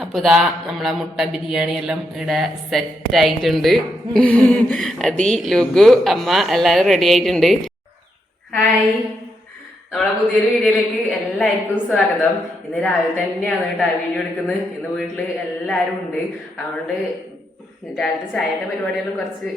അപ്പൊ ഇതാ നമ്മളെ മുട്ട ബിരിയാണി എല്ലാം ഇവിടെ സെറ്റ് ആയിട്ടുണ്ട്. അതി ലുഗു അമ്മ എല്ലാവരും റെഡി ആയിട്ടുണ്ട്. ഹായ് നമ്മളെ പുതിയൊരു വീഡിയോയിലേക്ക് എല്ലാവർക്കും സ്വാഗതം. ഇന്ന് രാവിലെ തന്നെയാണ് കേട്ടോ വീഡിയോ എടുക്കുന്നത്. ഇന്ന് വീട്ടിൽ എല്ലാവരും ഉണ്ട്. അതുകൊണ്ട് രാവിലത്തെ ചായന്റെ പരിപാടിയെല്ലാം കുറച്ച്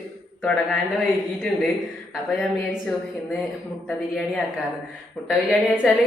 തുടങ്ങാൻ വൈകിയിട്ടുണ്ട്. അപ്പൊ ഞാൻ വിചാരിച്ചു ഇന്ന് മുട്ട ബിരിയാണി ആക്കാന്ന്. മുട്ട ബിരിയാണി വെച്ചാൽ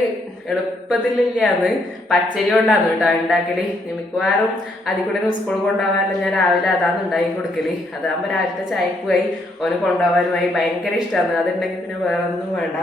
എളുപ്പത്തിലില്ലാന്ന്. പച്ചരി കൊണ്ടാന്ന് കേട്ടോ ഉണ്ടാക്കൽ. മിക്കവാറും അതിൽ കൂടെ സ്കൂളിൽ കൊണ്ടുപോകാനല്ല ഞാൻ രാവിലെ അതാണ് ഉണ്ടാക്കി കൊടുക്കൽ. അതാകുമ്പോ രാവിലത്തെ ചായക്കുമായി ഓന് കൊണ്ടുപോകാനുമായി ഭയങ്കര ഇഷ്ടമാണ് അതുണ്ടെങ്കിൽ പിന്നെ വേറെ ഒന്നും വേണ്ട.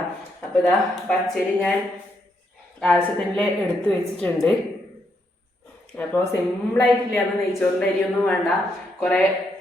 അപ്പൊ ഇതാ പച്ചരി ഞാൻ ആവശ്യത്തിന്റെ എടുത്തു വെച്ചിട്ടുണ്ട്. അപ്പോൾ സിമ്പിളായിട്ടില്ല അത് നെയ്ച്ചോറിന്റെ അരിയൊന്നും വേണ്ട. കുറേ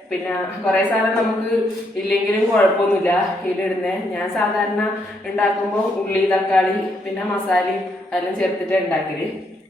പിന്നെ കുറേ സാധനം നമുക്ക് ഇല്ലെങ്കിലും കുഴപ്പമൊന്നുമില്ല ഇതിലിടുന്നത് ഞാൻ സാധാരണ ഉണ്ടാക്കുമ്പോൾ ഉള്ളി തക്കാളി പിന്നെ മസാലയും അതെല്ലാം ചേർത്തിട്ട് ഉണ്ടാക്കൽ.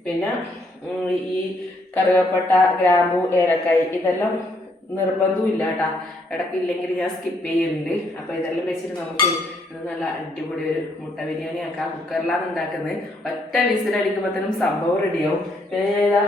പിന്നെ ഈ കറുവപ്പട്ട ഗ്രാമ്പു ഏലക്കായ് ഇതെല്ലാം നിർബന്ധമില്ല കേട്ടാ. ഇടയ്ക്ക് ഇല്ലെങ്കിൽ ഞാൻ സ്കിപ്പ് ചെയ്യുന്നുണ്ട് അപ്പോൾ ഇതെല്ലാം വെച്ചിട്ട് നമുക്ക് നല്ല അടിപൊളി ഒരു മുട്ട ബിരിയാണി ആക്കാം. കുക്കറിലാണ് ഉണ്ടാക്കുന്നത് ഒറ്റ വിസിലടിക്കുമ്പോഴത്തേനും സംഭവം റെഡിയാവും പിന്നെ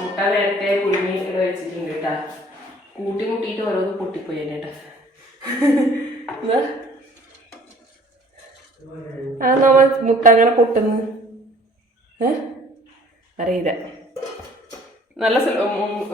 മുട്ട നേരത്തെ പുഴുങ്ങി ഇവിടെ വെച്ചിട്ടുണ്ട് കേട്ടാ. കൂട്ടി മുട്ടിയിട്ട് ഓരോന്ന് പൊട്ടിപ്പോയി കേട്ടോ. ആ നമ്മ മുട്ട അങ്ങനെ പൊട്ടുന്നു? അറിയില്ല. നല്ല സ്ലോ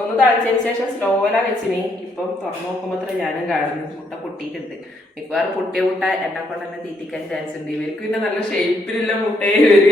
ഒന്ന് താഴ്ചതിന് ശേഷം സ്ലോല വെച്ചിനി. ഇപ്പം തുറന്നു നോക്കുമ്പോൾ ഞാനും കാണുന്നു മുട്ട പൊട്ടിയിട്ടുണ്ട്. മിക്കവാറും പൊട്ടിയ മുട്ട എന്നെ കൊണ്ട് തന്നെ തീറ്റിക്കാൻ ചാൻസ് ഉണ്ട്. ഇവർക്ക് പിന്നെ നല്ല ഷേപ്പിലുള്ള മുട്ടയെ ഇവർ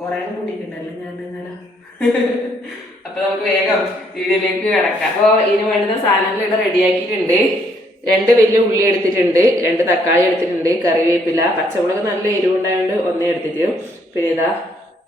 കുറേ കൂട്ടിയിട്ടുണ്ടല്ലോ ഞാൻ ഇന്നലെ അപ്പൊ നമുക്ക് വേഗം വീഡിയോയിലേക്ക് കിടക്കാം. അപ്പോൾ ഇതിന് വേണ്ടുന്ന സാധനങ്ങൾ ഇവിടെ റെഡിയാക്കിയിട്ടുണ്ട്. രണ്ട് വലിയ ഉള്ളി എടുത്തിട്ടുണ്ട് രണ്ട് തക്കാളി എടുത്തിട്ടുണ്ട് കറിവേപ്പില പച്ചമുളക് നല്ല എരിവുണ്ടായതുകൊണ്ട് ഒന്നേ എടുത്തിട്ട്. പിന്നെ ഇതാ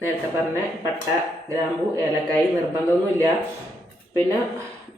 നേരത്തെ പറഞ്ഞ പട്ട ഗ്രാമ്പു ഏലക്കായി നിർബന്ധമൊന്നുമില്ല. പിന്നെ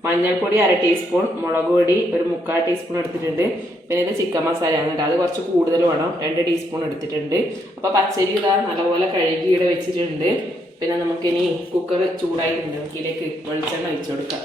മഞ്ഞൾപ്പൊടി അര ടീസ്പൂൺ മുളക് പൊടി ഒരു മുക്കാൽ ടീസ്പൂൺ എടുത്തിട്ടുണ്ട്. പിന്നെ ഇത് ചിക്കൻ മസാലയാണ് കേട്ടോ. അത് കുറച്ച് കൂടുതൽ വേണം. രണ്ട് ടീസ്പൂൺ എടുത്തിട്ടുണ്ട്. അപ്പോൾ പച്ചരി ഇതാ നല്ലപോലെ കഴുകി ഇവിടെ വെച്ചിട്ടുണ്ട്. പിന്നെ നമുക്കിനി കുക്കർ ചൂടായിട്ടുണ്ട്. നമുക്കിതിലേക്ക് വെളിച്ചെണ്ണ ഒഴിച്ചു കൊടുക്കാം.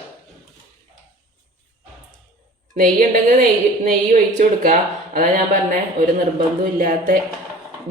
നെയ്യ് ഉണ്ടെങ്കിൽ നെയ്യ് നെയ്യ് ഒഴിച്ചു കൊടുക്കുക അതാ ഞാൻ പറഞ്ഞേ ഒരു നിർബന്ധമില്ലാത്ത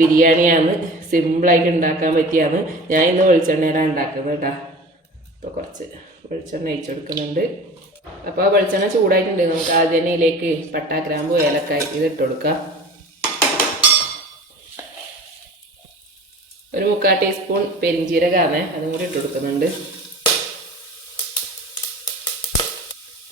ബിരിയാണിയാണ്. സിമ്പിളായിട്ട് ഉണ്ടാക്കാൻ പറ്റിയാണ്. ഞാൻ ഇന്ന് വെളിച്ചെണ്ണയിലാണ് ഉണ്ടാക്കുന്നത് കേട്ടോ. അപ്പോൾ കുറച്ച് വെളിച്ചെണ്ണ ഒഴിച്ചു കൊടുക്കുന്നുണ്ട്. അപ്പോൾ വെളിച്ചെണ്ണ ചൂടായിട്ടുണ്ട്. നമുക്ക് ആദ്യം ഇതിലേക്ക് പട്ടാ ഗ്രാമ്പു ഏലക്കായ് ഇത് ഇട്ട് കൊടുക്കാം. ഒരു മുക്കാൽ ടീസ്പൂൺ പെരിഞ്ചീരകമാണ് അതും കൂടി ഇട്ട് കൊടുക്കുന്നുണ്ട്.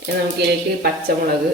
നമുക്കിതിലേക്ക് പച്ചമുളക്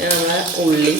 നമ്മളെ ഉള്ളി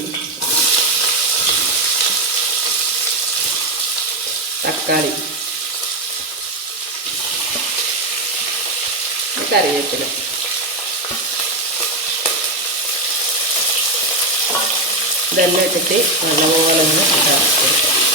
തക്കാളി കറിവേപ്പില. ഇതെല്ലാം ഇട്ടിട്ട് നല്ലപോലെ ഒന്ന് ഇതാക്കി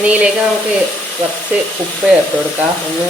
ഇനി ഇതിലേക്ക് നമുക്ക് കുറച്ച് ഉപ്പ് ചേർത്ത് കൊടുക്കാം. ഒന്ന്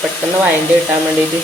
പെട്ടെന്ന് വഴണ്ടി കിട്ടാൻ വേണ്ടിയിട്ട്.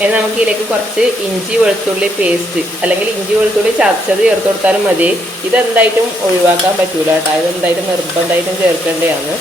ഇനി നമുക്ക് ഇതിലേക്ക് കുറച്ച് ഇഞ്ചി വെളുത്തുള്ളി പേസ്റ്റ് അല്ലെങ്കിൽ ഇഞ്ചി വെളുത്തുള്ളി ചതച്ചത് ചേർത്ത് കൊടുത്താലും മതി. ഇതെന്തായിട്ടും ഒഴിവാക്കാൻ പറ്റൂല കേട്ടോ. ഇതെന്തായിട്ടും നിർബന്ധമായിട്ടും ചേർക്കേണ്ടതാണ്.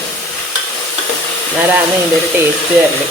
എന്നാലാണ് ഇതിന്റെ ഒരു ടേസ്റ്റ് വരൽ.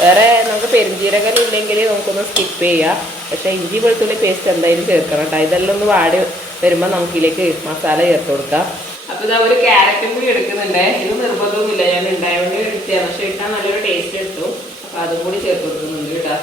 വേറെ നമുക്ക് പെരുംജീരകം ഇല്ലെങ്കിൽ നമുക്കൊന്ന് സ്കിപ്പ് ചെയ്യാം. പക്ഷേ ഇഞ്ചി വെളുത്തുള്ളി പേസ്റ്റ് എന്തായാലും ചേർക്കണം കേട്ടോ. ഇതെല്ലാം ഒന്ന് വാടി വരുമ്പോൾ നമുക്ക് ഇതിലേക്ക് മസാല ചേർത്ത് കൊടുക്കാം. അപ്പോൾ ഇതാ ഒരു ക്യാരറ്റും കൂടി എടുക്കുന്നുണ്ട്. ഇത് നിർബന്ധമൊന്നുമില്ല. ഞാൻ ഉണ്ടായതുകൊണ്ട് എടുത്തതാണ് പക്ഷെ ഇട്ടാൽ നല്ലൊരു ടേസ്റ്റ് എടുത്തു അപ്പൊ അതും കൂടി ചേർത്ത് കൊടുക്കുന്നുണ്ട് കേട്ടോ.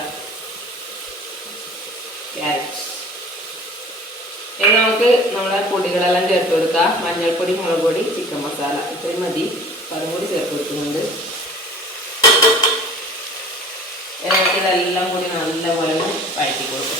ക്യാരറ്റ് ഇനി നമുക്ക് നമ്മളെ പൊടികളെല്ലാം ചേർത്ത് കൊടുക്കാം. മഞ്ഞൾപ്പൊടി മുളക് പൊടി ചിക്കൻ മസാല ഇത്രയും മതി. അപ്പം അതും കൂടി ചേർത്ത് കൊടുക്കുന്നുണ്ട്. ഇതെല്ലാം കൂടി നല്ലപോലെ വഴറ്റി കൊടുക്കും.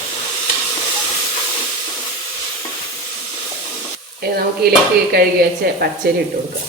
നമുക്ക് ഇതിലേക്ക് കഴുകി വെച്ച് പച്ചരി ഇട്ട് കൊടുക്കാം.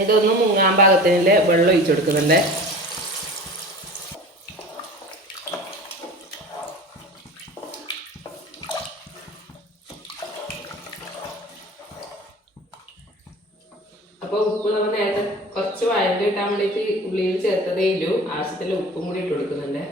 ഇതൊന്ന് മുങ്ങാൻ പാകത്തിനുള്ള വെള്ളം ഒഴിച്ചു കൊടുക്കുന്നുണ്ട് അപ്പൊ ഉപ്പ് നമ്മൾ നേരത്തെ കുറച്ച് വഴണ്ട് കിട്ടാൻ വേണ്ടിയിട്ട് ഉള്ളിയിൽ ചേർത്തതേ ഇല്ലു ആവശ്യത്തിൽ ഉപ്പും കൂടി ഇട്ട് കൊടുക്കുന്നുണ്ട്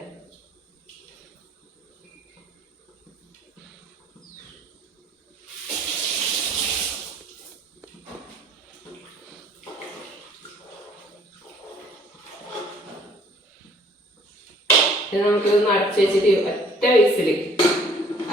ഇത് നമുക്കിതൊന്ന് അടച്ചു വെച്ചിട്ട് ഒറ്റ വയസ്സിൽ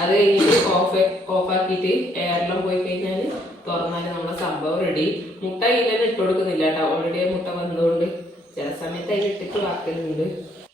അത് കഴിഞ്ഞിട്ട് ഓഫ് ഓഫാക്കിയിട്ട് എയറിലും പോയി കഴിഞ്ഞാൽ തുറന്നാൽ നമ്മളെ സംഭവം റെഡി മുട്ട ഇതിൽ ഇട്ട് കൊടുക്കുന്നില്ല കേട്ടോ. ഓൾറെഡി മുട്ട വന്നതുകൊണ്ട്. ചില സമയത്ത് അതിൽ ഇട്ടിട്ട് വാക്കലുണ്ട്.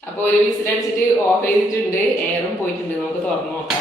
അപ്പോൾ ഒരു വിസിലടിച്ചിട്ട് ഓഫ് ചെയ്തിട്ടുണ്ട്. എയറും പോയിട്ടുണ്ട്. നമുക്ക് തുറന്ന് നോക്കാം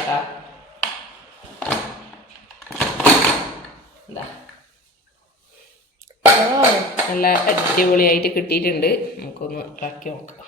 നല്ല അടിപൊളിയായിട്ട് കിട്ടിയിട്ടുണ്ട്. നമുക്കൊന്ന് ഇറക്കി നോക്കാം.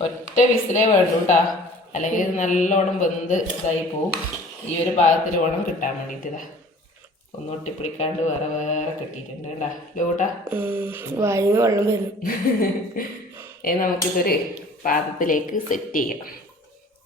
ഒറ്റ വിസിലേ വേണ്ടു കേട്ടാ അല്ലെങ്കിൽ ഇത് നല്ലോണം വെന്ത് ഇതായി പോവും. ഈ ഒരു ഭാഗത്തിൽ ഓണം കിട്ടാൻ വേണ്ടിയിട്ട് ഇതാ ഒന്ന് ഒട്ടിപ്പിടിക്കാണ്ട് വേറെ വേറെ കിട്ടിയിട്ടുണ്ട് കേട്ടാ? ലോട്ടാ വെള്ളം ഇനി നമുക്കിതൊരു പാത്രത്തിലേക്ക് സെറ്റ് ചെയ്യാം.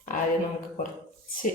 ആദ്യം നമുക്ക് കുറച്ച്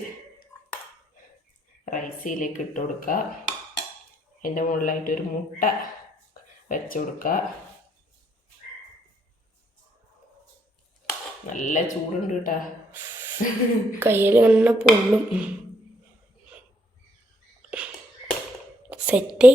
റൈസിലേക്ക് ഇട്ട് കൊടുക്കുക അതിന്റെ മുകളിലായിട്ട് ഒരു മുട്ട വെച്ച് കൊടുക്കുക നല്ല ചൂടുണ്ട് കേട്ടാ. കയ്യിൽ നല്ല പൊള്ളും. സെറ്റേ.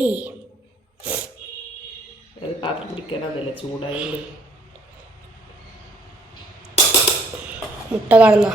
അത് പാത്രം പിടിക്കണമെന്നില്ല ചൂടായത് മുട്ട കാണുന്ന?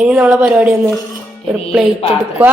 ഇനി നമ്മളെ പരിപാടി ഒന്ന് ഒരു പ്ലേറ്റ് എടുക്കുക.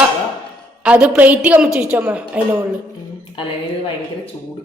അത് പ്ലേറ്റ് കമ്മിച്ച് വെച്ചോമ്മ അതിന്റെ മുകളിൽ ഭയങ്കര ചൂട്.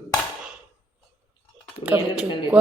കമ്മിച്ച് വെക്കുക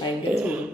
ഭയങ്കര ചൂട്.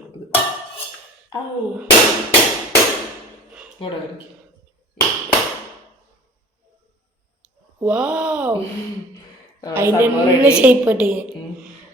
ഷേപ്പ്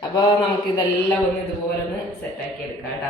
അപ്പൊ നമുക്ക് ഇതെല്ലാം ഒന്ന് ഇതുപോലെ ഒന്ന് സെറ്റ് ആക്കി എടുക്കാം കേട്ടാ.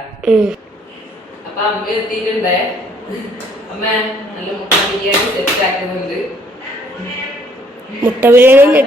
അപ്പൊ അമ്മ എത്തിയിട്ടുണ്ടേ അമ്മ നല്ല മുട്ട ബിരിയാണി സെറ്റ് ആക്കുന്നുണ്ട്. മുട്ട ബിരിയാണി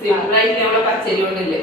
സിമ്പിളായിട്ട് നമ്മളെ പച്ചരി കൊണ്ടില്ലേ.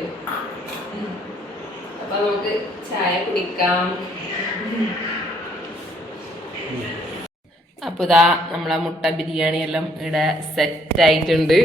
അപ്പൊ നമുക്ക് ചായ കുടിക്കാം. അപ്പൊ ഇതാ നമ്മളെ മുട്ട ബിരിയാണി എല്ലാം ഇവിടെ സെറ്റ് ആയിട്ടുണ്ട്.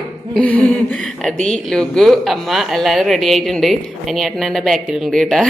അതി ലുഗു അമ്മ എല്ലാവരും റെഡി ആയിട്ടുണ്ട്. അനിയേട്ടൻ എന്റെ ബാക്കിലുണ്ട് കേട്ടാ.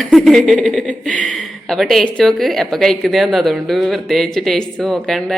അപ്പൊ ടേസ്റ്റ് നോക്ക് എപ്പോൾ കഴിക്കുന്നതാന്ന് അതുകൊണ്ട് പ്രത്യേകിച്ച് ടേസ്റ്റ് നോക്കേണ്ട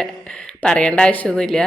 പറയേണ്ട ആവശ്യമൊന്നുമില്ല.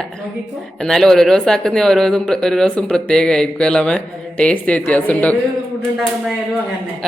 എന്നാൽ ഓരോ ദിവസം ആക്കുന്ന ഓരോന്നും ഓരോ ദിവസം പ്രത്യേകമായിരിക്കും അല്ലാമ ടേസ്റ്റ് വ്യത്യാസം ഉണ്ടോ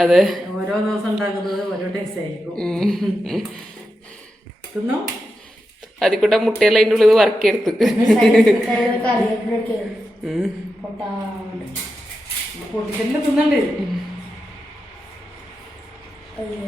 അതെ. ഓരോ ദിവസം ഉണ്ടാക്കുന്നത് ഓരോ ടേസ്റ്റ് ആയിരിക്കും. ഉം. തിന്നോ അതിക്കൂട്ട മുട്ടയെല്ലാം അതിന്റെ ഉള്ളിൽ വർക്ക് എടുത്ത്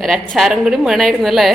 ഒരച്ചാരം കൂടി വേണായിരുന്നു അല്ലേ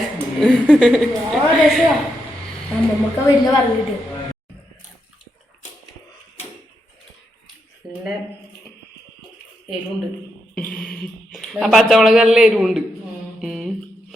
ആ പച്ചമുളക് നല്ല എരിവുണ്ട്.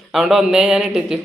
അതുകൊണ്ട് ഒന്നേ ഞാൻ ഇട്ടിട്ട്.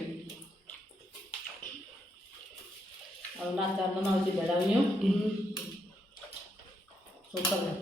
സൂപ്പറല്ലേ?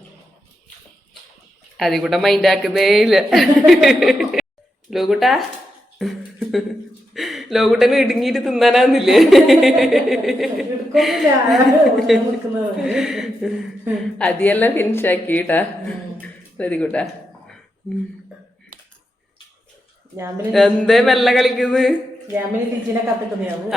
കൂട്ട മൈൻഡ് ആക്കുന്നേ ഇല്ല. ലോകുട്ട. ലോകുട്ടനെ ഇടുങ്ങിയിട്ട് തിന്നാനാന്നില്ലേ? അതിയല്ല ഫിനിഷാക്കിട്ടാ പിന്നെ എന്തേ മെല്ലെ കളിക്കുന്നത്?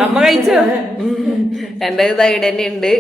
അമ്മ കഴിച്ചോ? എന്റെ തൈഡ് തന്നെ ഉണ്ട്.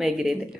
മൈഗ്രേറ്റ്.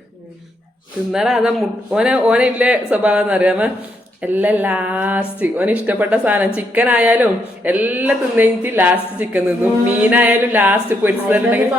തിന്നാറാ അതാ ഓനെ ഓനില്ല സ്വഭാവം എന്നറിയാമ എല്ലാം ലാസ്റ്റ് ഓന് ഇഷ്ടപ്പെട്ട സാധനം ചിക്കൻ ആയാലും എല്ലാം തിന്നിട്ട് ലാസ്റ്റ് ചിക്കൻ തിന്നും. മീനായാലും ലാസ്റ്റ് പൊരിച്ചിട്ടുണ്ടെങ്കിൽ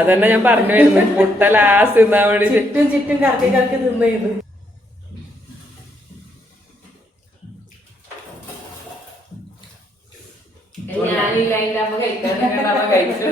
അതന്നെ ഞാൻ പറഞ്ഞു വരുന്നു മുട്ട ലാസ്റ്റ് തിന്നാൻ വേണ്ടി ഞാനില്ല അതിന്റെ അമ്മ കഴിക്കാൻ അമ്മ കഴിച്ചു.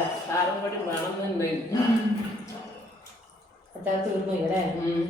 അച്ചാറും കൂടി വേണമെന്നുണ്ട്. അച്ചാർ തീർന്നു അല്ലേ ഉം.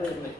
തീർന്നു.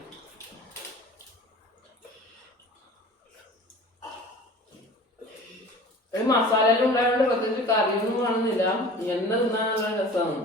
ഒരു മസാല എല്ലാം ഉണ്ടായതുകൊണ്ട് പ്രത്യേകിച്ച് കറിയൊന്നും കാണുന്നില്ല. എണ്ണ തിന്നാൻ നല്ല രസമാണ്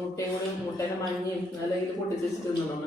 മുട്ടയും കൂടി മുട്ടേനെ മഞ്ഞയും നല്ല ഇതിൽ പൊട്ടിച്ചിട്ട് തിന്നണം.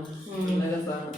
നല്ല രസമാണ്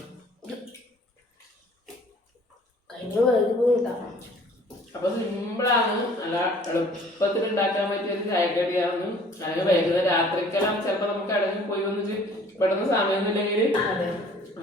അപ്പൊ സിമ്പിളാണ് നല്ല എളുപ്പത്തിൽ ഉണ്ടാക്കാൻ പറ്റിയ ഒരു ചായക്കടിയാണ്. അല്ലെങ്കിൽ വൈകുന്നേരം രാത്രിക്കെല്ലാം ചിലപ്പോ നമുക്ക് അടങ്ങി പോയി വന്നിട്ട് പെട്ടെന്ന് സമയമൊന്നുമില്ലെങ്കിൽ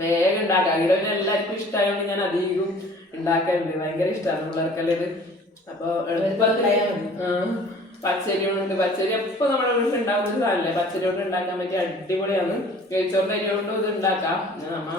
വേഗം ഉണ്ടാക്കാം. അങ്ങനെ പിന്നെ എല്ലാവർക്കും ഇഷ്ടമായതുകൊണ്ട് ഞാൻ അധികം ഉണ്ടാക്കാറുണ്ട് ഭയങ്കര ഇഷ്ടമാണ് പിള്ളേർക്കെല്ലാം ഇത്. അപ്പൊ എളുപ്പത്തിൽ ആ, പച്ചരി കൊണ്ട് പച്ചരി എപ്പോ നമ്മുടെ വീട്ടിൽ ഉണ്ടാക്കുന്ന ഒരു സാധനല്ലേ പച്ചരി കൊണ്ട് ഉണ്ടാക്കാൻ പറ്റിയ അടിപൊളിയാണ്. നെയ്ച്ചോറിന്റെ അരി കൊണ്ടും ഇത് ഉണ്ടാക്കാം. അമ്മ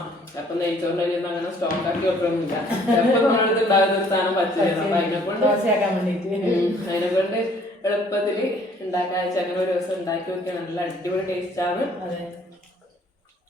അപ്പം നെയ്ച്ചോറിന്റെ അരി ഒന്നും അങ്ങനെ സ്റ്റോക്ക് ആക്കി വെക്കണമെന്നില്ല എപ്പോ നമ്മുടെ അടുത്ത് ഉണ്ടാകുന്ന സാധനം പച്ചരിയാണ് അപ്പം അതിനെ കൊണ്ട് ദോശയാക്കാൻ അതിനെ കൊണ്ട് എളുപ്പത്തിൽ ഉണ്ടാക്കാൻ വെച്ചാൽ അങ്ങനെ ഒരു ദിവസം ഉണ്ടാക്കി നോക്കിയാൽ നല്ല അടിപൊളി ടേസ്റ്റ് ആണ്. അതെ.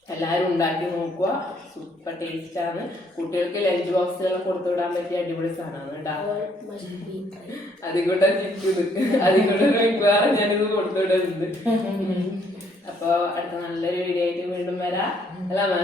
എല്ലാവരും ഉണ്ടാക്കി നോക്കുക. സൂപ്പർ ടേസ്റ്റ് ആണ്. കുട്ടികൾക്ക് ലഞ്ച് ബോക്സുകൾ കൊടുത്തു വിടാൻ പറ്റിയ അടിപൊളി സാധനമാണ് കേട്ടോ. അതിക്കൂടെ ചിക്കുന്നത് അതിക്കൂടെ വേറെ ഞാനിത് കൊടുത്തു വിടുന്നുണ്ട് അപ്പൊ അടുത്ത നല്ലൊരു വീഡിയോ ആയിട്ട് വീണ്ടും വരാം. അല്ല മാ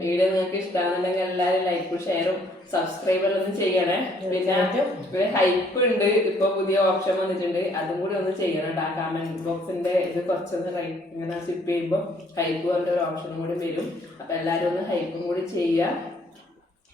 വീഡിയോ നിങ്ങൾക്ക് ഇഷ്ടമാണെന്നുണ്ടെങ്കിൽ എല്ലാവരും ലൈക്കും ഷെയറും സബ്സ്ക്രൈബർ ഒന്നും ചെയ്യണേ. പിന്നെ ഹൈപ്പ് ഉണ്ട്. ഇപ്പൊ പുതിയ ഓപ്ഷൻ വന്നിട്ടുണ്ട്. അതും കൂടി ഒന്ന് ചെയ്യണം കേട്ടോ ആ കമന്റ് ബോക്സിന്റെ ഇത് കുറച്ചൊന്ന് ഇങ്ങനെ സിപ്പ് ചെയ്യുമ്പോൾ ഹൈപ്പ് പറഞ്ഞ ഒരു ഓപ്ഷനും കൂടി വരും. അപ്പൊ എല്ലാവരും ഒന്ന് ഹൈപ്പും കൂടി ചെയ്യുക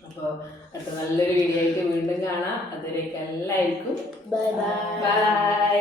അപ്പോൾ അടുത്ത നല്ലൊരു വീഡിയോ ആയിട്ട് വീണ്ടും കാണാം. അതുവരേക്കും എല്ലാവർക്കും ബൈ ബൈ